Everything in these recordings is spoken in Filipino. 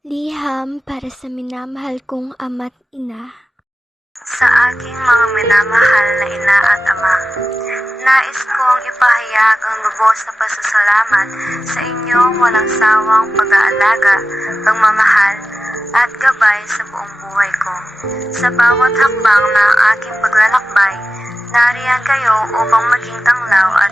Liham para sa minamahal kong ama't ina. Sa aking mga minamahal na ina at ama, nais kong ipahayag ang lubos na pasasalamat sa inyong walang sawang pag-aalaga, pagmamahal, at gabay sa buong buhay ko. Sa bawat hakbang na aking paglalakbay, nariyan kayo upang maging tanglaw.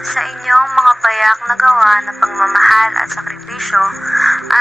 Sa inyong mga payak na gawa na pagmamahal at sakripisyo,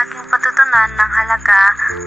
aking patutunan ng halaga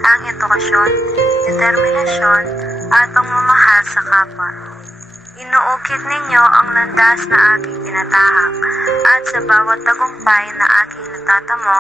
ang edukasyon, determinasyon, at pagmamahal sa kapwa. Inuukit ninyo ang landas na aking tinatahak at sa bawat tagumpay na aking natatamo,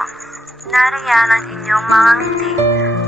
nariyan ang inyong mga ngiti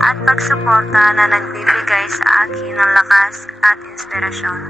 at pagsuporta na nagbibigay sa akin ng lakas at inspirasyon.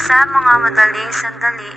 Sa mga madaling sandali,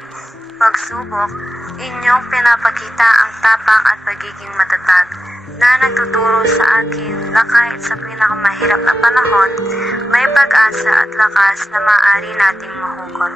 pagsubok, inyong pinapakita ang tapang at pagiging matatag na nagtuturo sa akin na kahit sa pinakamahirap na panahon, may pag-asa at lakas na maaari nating mahukot.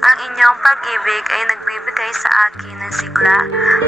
Ang inyong pag-ibig ay nagbibigay sa akin ng sigla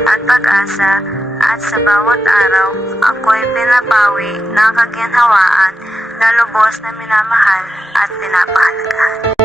at pag-asa at sa bawat araw, ako'y pinapawi ng kaginhawaan na lubos na minamahal at pinapahalagahan.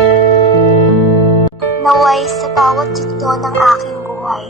Naway sa bawat yugto ng aking buhay,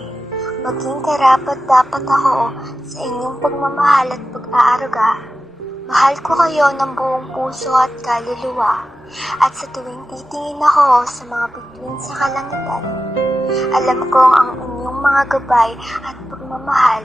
maging karapat dapat ako sa inyong pagmamahal at pag-aaruga. Mahal ko kayo ng buong puso at kaluluwa, at sa tuwing titingin ako sa mga bituin sa kalangitan, alam kong ang inyong mga gabay at pagmamahal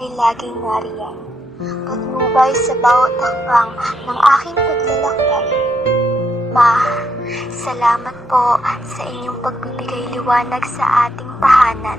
ay laging nariyan. Patnubay sa bawat hakbang ng aking paglalakbay. Ma, salamat po sa inyong pagbibigay liwanag sa ating tahanan.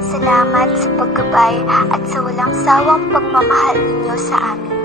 Salamat sa paggabay at sa walang sawang pagmamahal ninyo sa amin.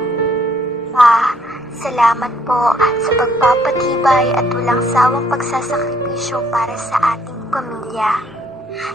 Ma, salamat po sa pagpapatibay at walang sawang pagsasakripisyo para sa ating pamilya.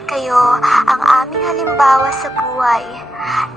Kayo ang aming halimbawa sa buhay.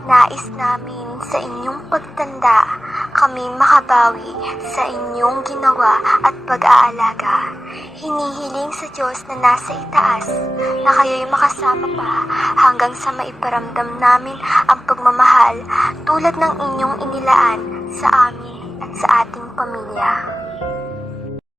Nais namin sa inyong pagtanda kami makabawi sa inyong ginawa at pag-aalaga. Hinihiling sa Diyos na nasa itaas na kayo'y makasama pa hanggang sa maiparamdam namin ang pagmamahal tulad ng inyong inilaan sa amin at sa ating pamilya.